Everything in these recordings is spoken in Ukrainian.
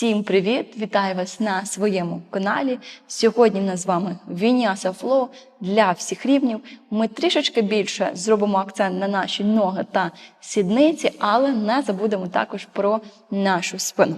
Всім привіт! Вітаю вас на своєму каналі. Сьогодні в нас з вами Віняса Флоу для всіх рівнів. Ми трішечки більше зробимо акцент на наші ноги та сідниці, але не забудемо також про нашу спину.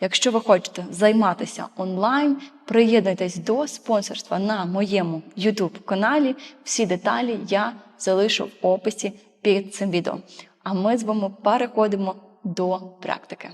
Якщо ви хочете займатися онлайн, приєднуйтесь до спонсорства на моєму YouTube каналі. Всі деталі я залишу в описі під цим відео. А ми з вами переходимо до практики.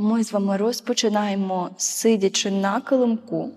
Ми з вами розпочинаємо сидячи на килимку.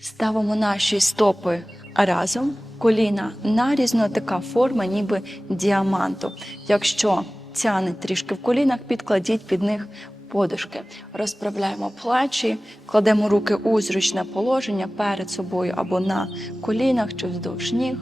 Ставимо наші стопи разом, коліна нарізно, така форма, ніби діаманту. Якщо тягне трішки в колінах, підкладіть під них подушки. Розправляємо плечі, кладемо руки у зручне положення перед собою або на колінах чи вздовж ніг.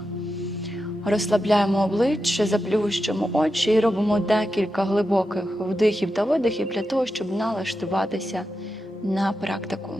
Розслабляємо обличчя, заплющимо очі і робимо декілька глибоких вдихів та видихів для того, щоб налаштуватися на практику.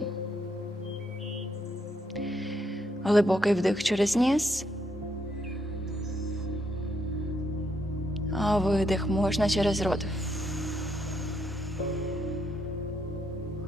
Глибокий вдих через ніс. А видих можна через рот.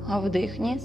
А вдих ніс.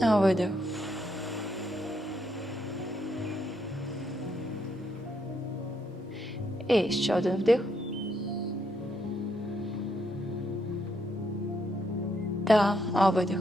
Видих. І ще один вдих. Та а видих.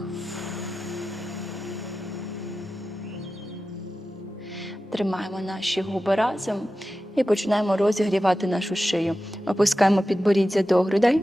Тримаємо наші губи разом і починаємо розігрівати нашу шию. Опускаємо підборіддя до грудей.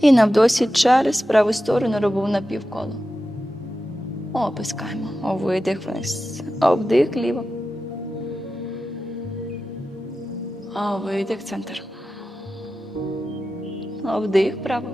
І навдосі через праву сторону робимо напівколо. Опускаємо. Видих вниз. Вдих ліво. А видих центр. Вдих право.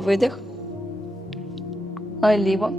Видих. А ліво.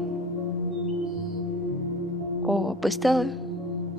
Опустили.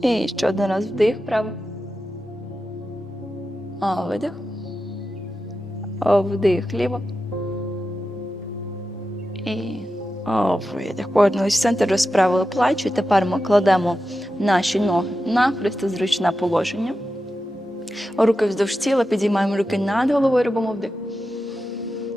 І ще один раз вдих право. Видих. Вдих ліво. І в центр, розправили плечі. Тепер ми кладемо наші ноги на хрестозручне положення. Руки вздовж тіла, підіймаємо руки над головою, робимо вдих.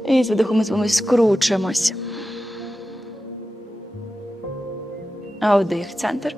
І з видихом ми з вами скручуємося. А вдих, центр.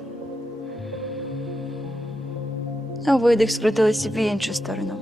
А видих, скрутилися в іншу сторону.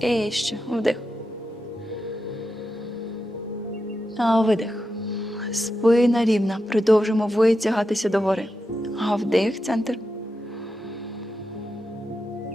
І ще вдих. Видих. Спина рівна. Продовжимо витягатися догори. Вдих, центр.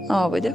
А видих.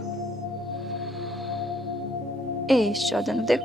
І ще один вдих.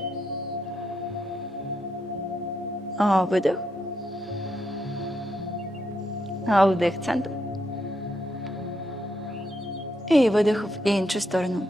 А видих. А вдих, центр. І видих в іншу сторону.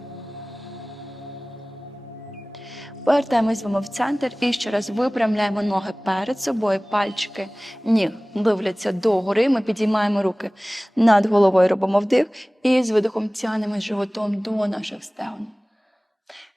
Повертаємось вами в центр і ще раз випрямляємо ноги перед собою, пальчики ніг дивляться догори. Ми підіймаємо руки над головою, робимо вдих і з видихом тянемось животом до наших стегон.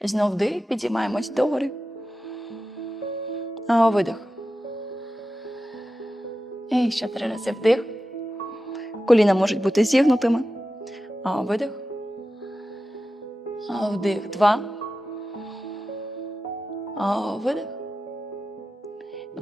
Знов вдих, підіймаємось догори. А видих. І ще три рази вдих. Коліна можуть бути зігнутими. А видих. А вдих. Два. Видих.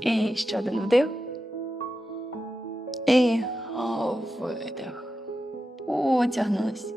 І ще один вдих. І видих. Потягнулись.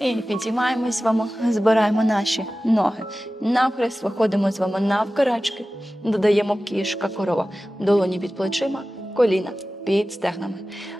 І підіймаємось з вами, збираємо наші ноги. Навхрест виходимо з вами навкарачки, додаємо кішка, корова, долоні під плечима, коліна під стегнами.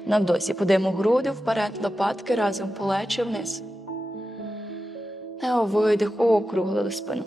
Навдосі подаємо груди вперед, лопатки разом, плечі вниз. Видих, округлили спину.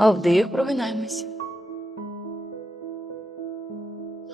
А вдих, прогинаємось.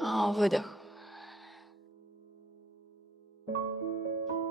А видих.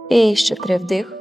І ще три вдих.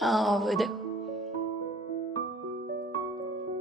А видих.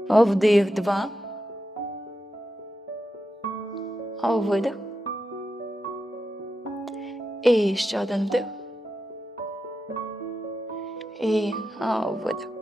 А вдих два. А видих. І ще один вдих. І а, видих.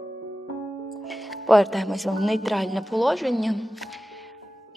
Повертаємось в нейтральне положення.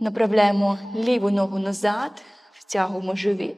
Направляємо ліву ногу назад, втягуємо живіт,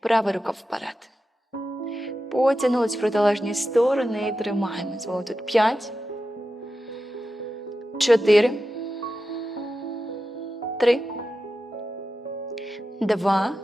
права рука вперед. Потягнулись в протилежні сторони і тримаємо. З вами тут 5, 4, 3, 2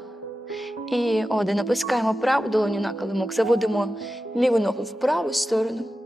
і 1. Опускаємо праву долоню на килимок. Заводимо ліву ногу в праву сторону.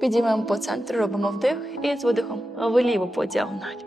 Підіймаємо по центру, робимо вдих і з видихом вліво по діагоналі.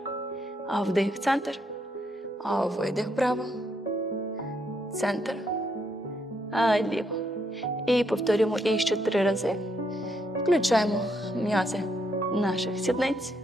А вдих центр, а видих право, центр, а ліво. І повторюємо і ще три рази. Включаємо м'язи наших сідниць.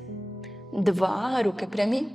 Два, руки прямі.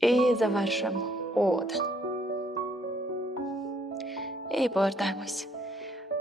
І завершуємо. Один. І повертаємось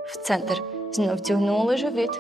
в центр. Знов тягнули живіт.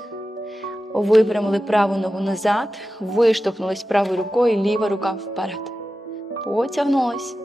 Випрямили праву ногу назад, виштовхнулись правою рукою, ліва рука вперед. Потягнулись.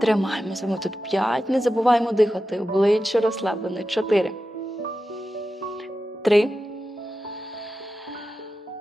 Тримаємо з вами тут 5. Не забуваємо дихати. Обличчя розслаблене. 4. 3.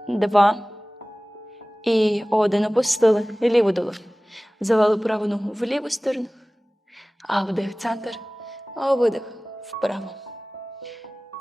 2. І один. Опустили ліву долоню. Завели праву ногу в ліву сторону. А вдих центр. А видих вправо.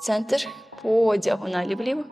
Центр по діагоналі вліво.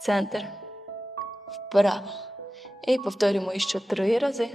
Центр вправо. І повторюємо ще три рази,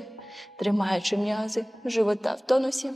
тримаючи м'язи живота в тонусі.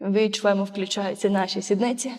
Відчуваємо, включаються наші сідниці.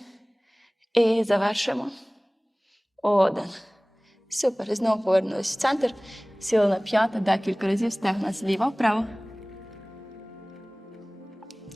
І завершимо. Один. Супер. І знову повернулися в центр. Сіли на п'яте, декілька разів стегна зліва вправо.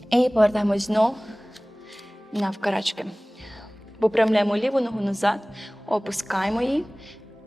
І повертаємось знову навкарачки. Випрямляємо ліву ногу назад, опускаємо її,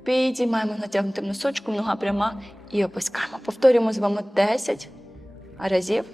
підіймаємо натягнутим носочком, нога пряма і опускаємо. Повторюємо з вами 10 разів.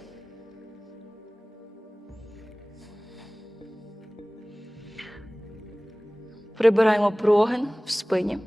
Прибираємо прогин в спині.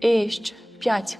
І ще 5,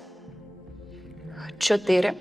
4,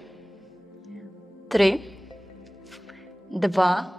3, 2,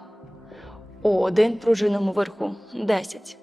один. Пружинимо вверху. 10,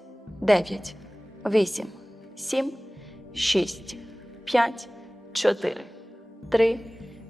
9, 8, 7, 6, 5, 4, 3,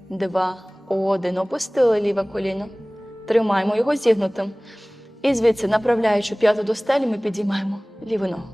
2, 1. Опустили ліве коліно. Тримаємо його зігнутим. І звідси, направляючи п'яту до стелі, ми підіймаємо ліву ногу.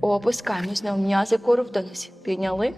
Опускаємо знову м'язи кору в тонусі. Підняли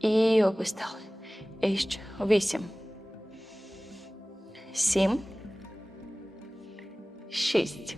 і опустили. І ще. Вісім. Сім шість,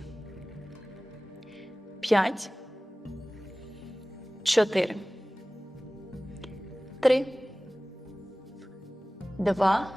п'ять, чотири, три, два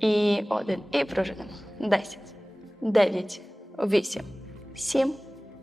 і один. І пружинимо. Десять, дев'ять, вісім, сім,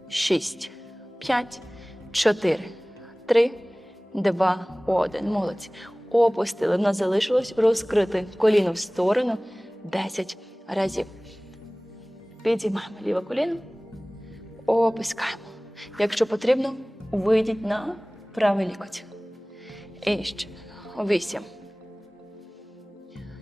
шість, п'ять, чотири, три, два, один. Молодці. Опустили. В нас залишилось розкрити коліно в сторону 10 разів. Підіймаємо ліве коліно, опускаємо. Якщо потрібно, вийдіть на правий лікоть. І ще вісім.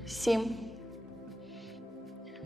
Сім.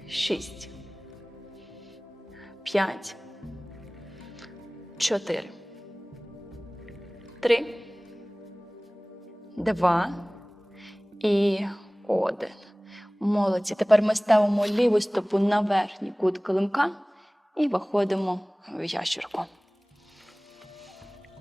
Шість. П'ять. Чотири. Три. Два. І один. Молодці. Тепер ми ставимо ліву стопу на верхній кут килимка і виходимо в ящерку.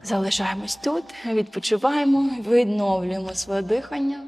Залишаємось тут, відпочиваємо, відновлюємо своє дихання.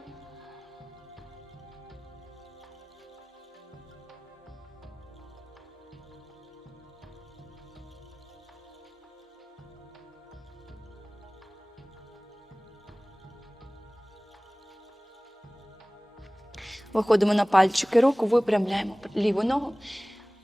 Виходимо на пальчики руку, випрямляємо ліву ногу.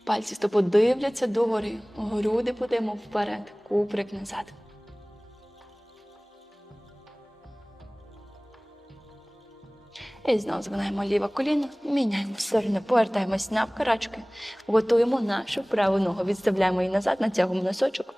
Пальці стопу дивляться догори. Груди подаємо вперед, куприк назад. І знову згинаємо ліве коліно, міняємо сторону, повертаємось навкарачки, готуємо нашу праву ногу. Відставляємо її назад, натягуємо носочок.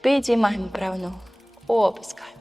Підіймаємо праву ногу. Опускаємо.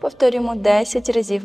Повторюємо 10 разів.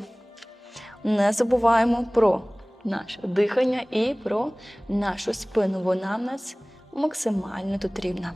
Не забуваємо про наше дихання і про нашу спину. Вона в нас максимально тут рівна.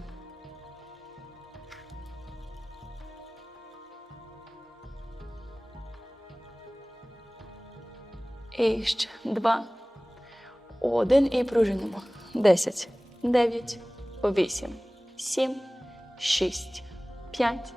І ще два. Один. І пружинимо. Десять. Дев'ять. Вісім. Сім. Шість. П'ять.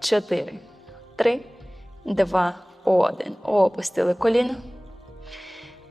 Чотири. Три. Два. Один. Опустили коліно.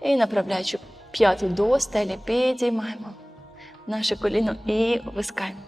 І направляючи п'яту до стелі, підіймаємо наше коліно і опускаємо.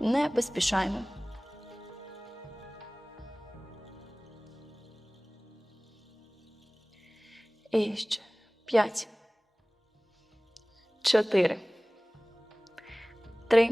Не поспішаємо. І ще п'ять. Чотири. Три.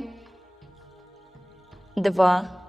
Два.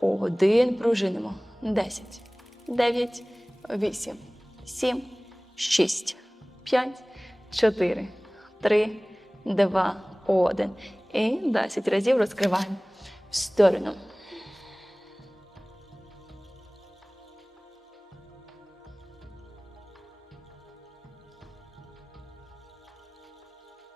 Один. Пружинимо. Десять. Дев'ять. Вісім. Сім. Шість. П'ять. Чотири. Три. Два. Один. І десять разів розкриваємо в сторону.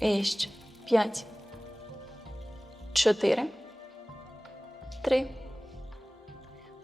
І ще п'ять, чотири, три,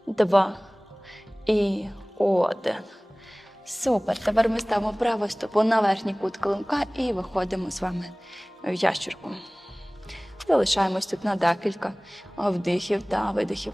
два і один. Супер. Тепер ми ставимо праву стопу на верхній кут килимка і виходимо з вами в ящурку. Залишаємось тут на декілька вдихів та видихів.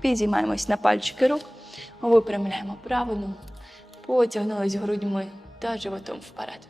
Підіймаємось на пальчики рук, випрямляємо праву ногу, потягнулись грудьми та животом вперед.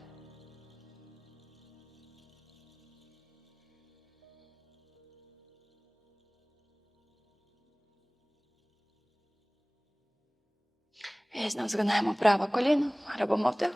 І знову згинаємо праве коліно, робимо вдих.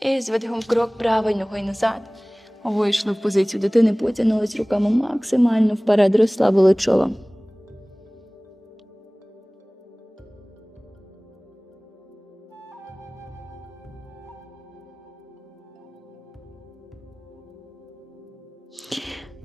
І з видихом крок правою ногою назад. Вийшли в позицію дитини, потягнулись руками максимально вперед, розслабили чоло.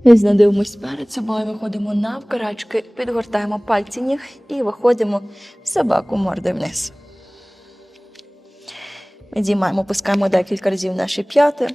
І знадивимось перед собою, виходимо навкарачки, підгортаємо пальці ніг і виходимо в собаку мордою вниз. Підіймаємо, опускаємо декілька разів наші п'яти.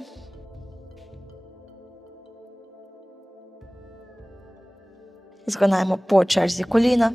Згинаємо по черзі коліна.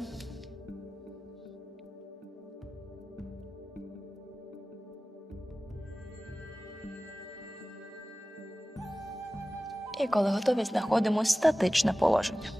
Коли готові, знаходимо статичне положення.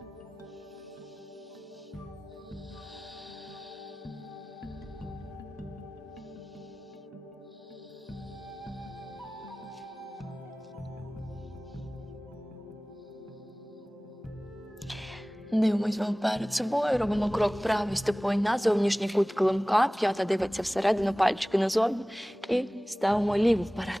Дивимось вам перед собою, робимо крок правою стопою на зовнішній кут килимка, п'ята дивиться всередину, пальчики назовні і ставимо ліву вперед.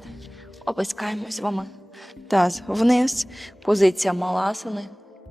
Опускаємось вами таз вниз, позиція маласани,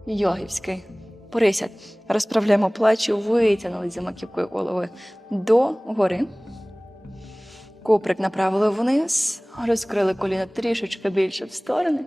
йогівський. Присядь. Розправляємо плечі, витягнули за маківкою голови до гори. Куприк направили вниз, розкрили коліна трішечки більше в сторони.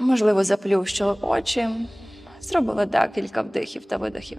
Можливо, заплющили очі, зробили декілька вдихів та видихів.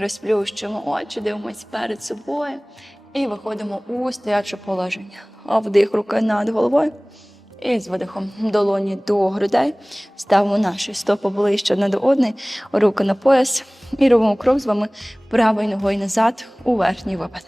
Розплющуємо очі, дивимось перед собою і виходимо у стояче положення. Вдих руки над головою. І з видихом долоні до грудей. Ставимо наші стопи ближче одна до одної, руки на пояс. І робимо крок з вами правою ногою назад у верхній випад.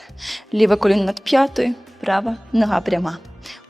Ліве коліно над п'ятою, права нога пряма.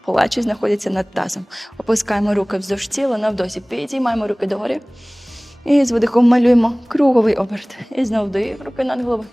Плечі знаходяться над тазом. Опускаємо руки вздовж тіла, навдосі підіймаємо руки догори. І з видихом малюємо круговий оберт. І знову вдих, руки над головою.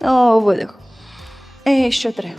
О, видих. І ще три.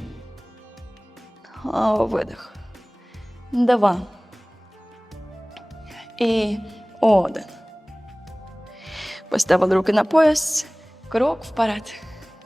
О, видих. Два. І один. Поставили руки на пояс. Крок вперед.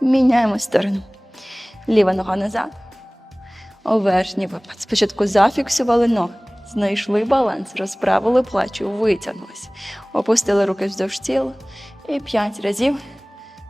Міняємо сторону. Ліва нога назад. Верхній випад. Спочатку зафіксували ноги. Знайшли баланс, розправили плечі, витягнулись. Опустили руки вздовж тіла і п'ять разів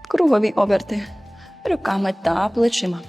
кругові оберти руками та плечима.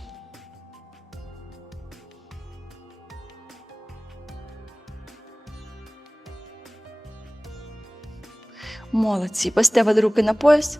Молодці. Поставили руки на пояс,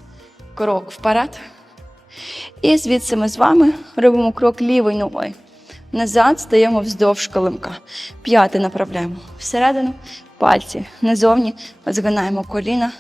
крок вперед. І звідси ми з вами робимо крок лівою ногою. Назад стаємо вздовж килимка. П'яти направляємо всередину, пальці назовні, згинаємо коліна,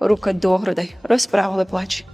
руки до грудей. Розправили плечі.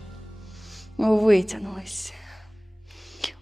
Витягнулись.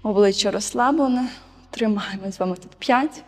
Обличчя розслаблене. Тримаємо з вами тут п'ять.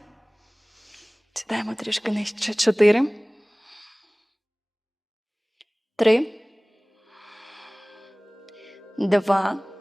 Сідаємо трішки нижче. Чотири. Три. Два.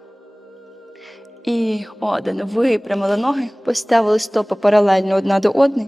І один. Випрямили ноги, поставили стопи паралельно одна до одної.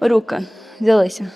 Руки взялися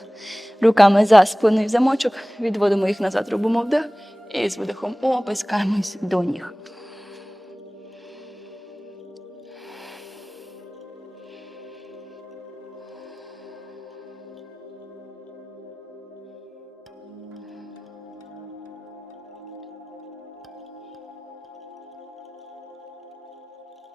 руками за спинний замочок, відводимо їх назад, робимо вдих і з видихом опускаємось до ніг.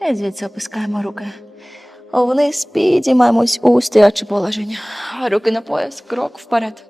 І звідси опускаємо руки. Вниз підіймаємось у стояче положення. Руки на пояс, крок вперед.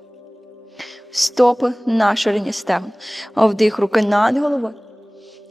Стопи на ширині стегон. Вдих руки над головою.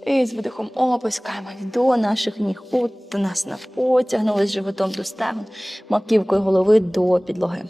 І з видихом опускаємось до наших ніг. От нас на потягнулись животом до стегон, маківкою голови до підлоги.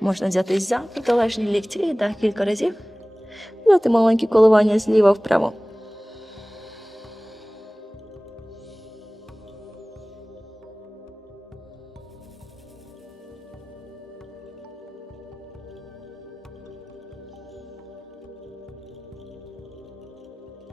Можна взятись за протилежні лікті і так кілька разів. Дати маленькі коливання зліва вправо.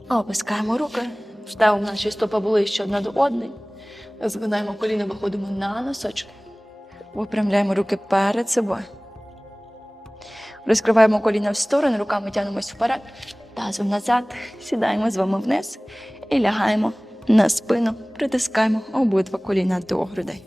Опускаємо руки, ставимо наші стопи ближче одна до одної. Згинаємо коліна, виходимо на носочки. Випрямляємо руки перед собою. Розкриваємо коліна в сторону, руками тягнемось вперед, тазом назад, сідаємо з вами вниз і лягаємо на спину, притискаємо обидва коліна до грудей.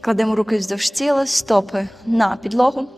Кладемо руки вздовж тіла, стопи на підлогу.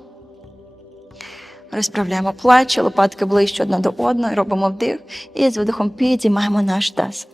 Розправляємо плечі, лопатки ближче одна до одної, робимо вдих і з видихом підіймаємо наш таз.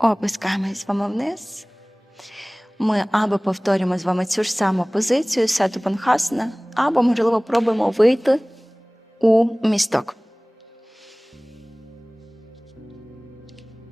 Опускаємось з вами вниз. Ми або повторюємо з вами цю ж саму позицію сету панхасана, або, можливо, пробуємо вийти у місток.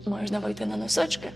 Можна вийти на носочки.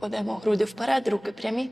Подаємо груди вперед, руки прямі.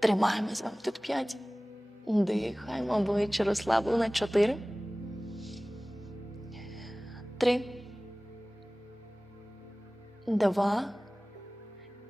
Тримаємо з вами тут п'ять. Дихаємо, обличчя розслаблене. Чотири. Три два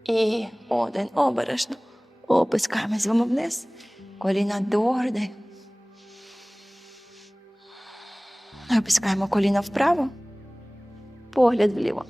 і один. Обережно. Опускаємо з вами вниз. Коліна до грудей. Опускаємо коліна вправо. Погляд вліво.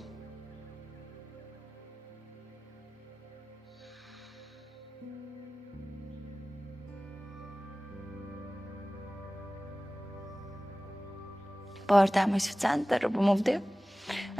Повертаємось в центр, робимо вдих.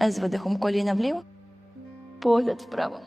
З видихом коліна вліво. Погляд вправо.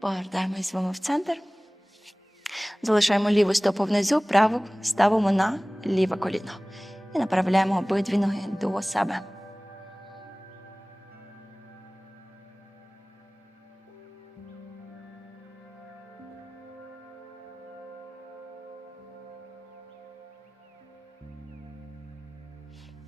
Повертаємось з вами в центр. Залишаємо ліву стопу внизу, праву ставимо на ліве коліно і направляємо обидві ноги до себе.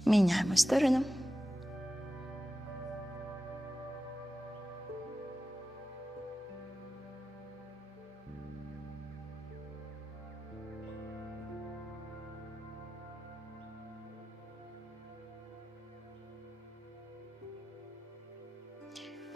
Міняємо сторону.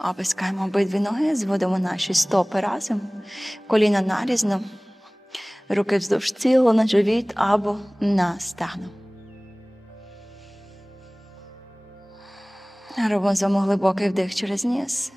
Опускаємо обидві ноги, зводимо наші стопи разом, коліна нарізно, руки вздовж тіла на живіт або на стегно. Робимо з вами глибокий вдих через ніс.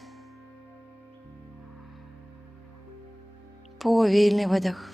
Повільний видих.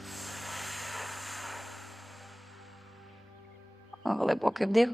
Глибокий вдих.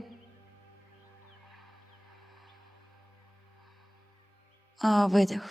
Видих.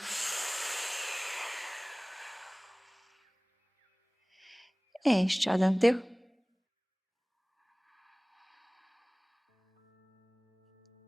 І ще один вдих.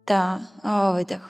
Та видих.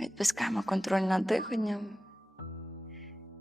Відпускаємо контроль над диханням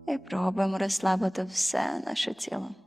і пробуємо розслабити все наше тіло.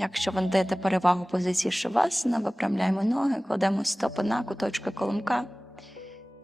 Якщо ви надаєте перевагу позиції шивасана, випрямляємо ноги, кладемо стопи на куточки коломка,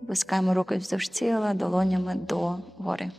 вискаємо руки вздовж тіла долонями до гори.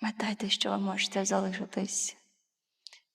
Пам'ятайте, що ви можете залишитись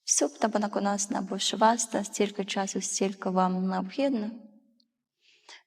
в суп або на конасна або шваста стільки часу, стільки вам необхідно.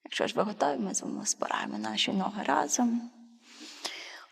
Якщо ж ви готові, ми з вами збираємо наші ноги разом.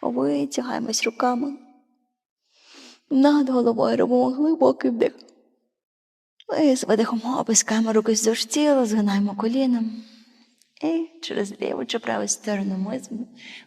Витягаємось руками. Над головою робимо глибокий вдих. І з видихом опускаємо руки вздовж тіла, згинаємо коліном. І через ліву чи праву сторону ми з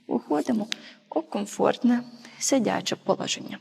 виходимо у комфортне сидяче положення.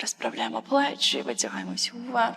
Розправляємо плечі, витягаємося вверх.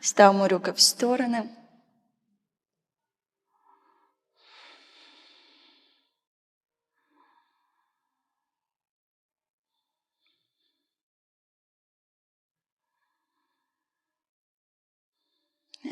Ставимо руки в сторони.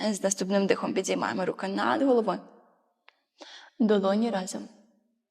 З наступним дихом підіймаємо руки над головою. Долоні разом.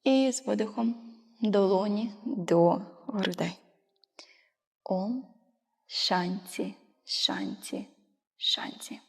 І з видихом долоні до грудей. Ом, шанці, шанці, шанці.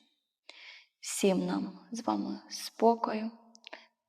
Всім нам з вами спокою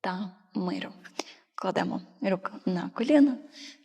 та миру. Кладемо руку на коліна,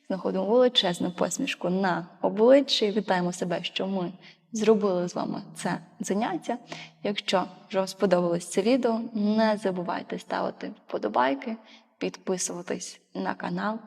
знаходимо величезну посмішку на обличчі. Вітаємо себе, що ми зробили з вами це заняття. Якщо вже вам сподобалось це відео, не забувайте ставити вподобайки, підписуватись на канал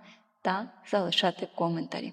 та залишати коментарі.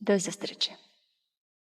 До зустрічі!